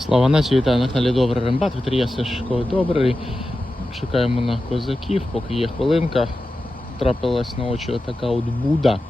Слава нації, вітаю на каналі Добрий Рембат, Вітрія Сашко Добрий. Чекаємо на козаків, поки є хвилинка. Трапилась на очі отака от буда.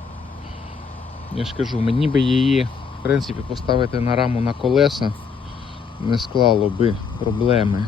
Я ж кажу, мені би її, в принципі, поставити на раму на колеса не склало би проблеми.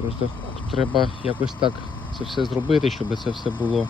Просто треба якось так це все зробити, щоб це все було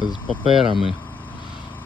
з паперами,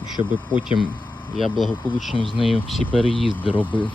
щоб потім я благополучно з нею всі переїзди робив.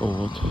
От.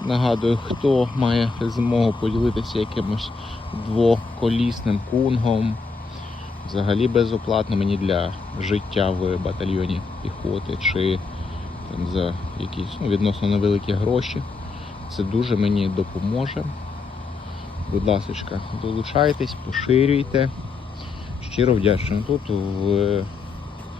Нагадую, хто має змогу поділитися якимось двоколісним кунгом. Взагалі безоплатно мені для життя в батальйоні піхоти чи там, за якісь ну, відносно невеликі гроші. Це дуже мені допоможе. Будь ласка, долучайтесь, поширюйте. Щиро вдячний. Тут в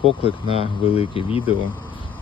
поклик на велике відео,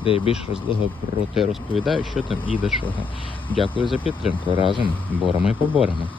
де я більш розлого про те розповідаю, що там і до чого. Дякую за підтримку. Разом боремо і поборемо.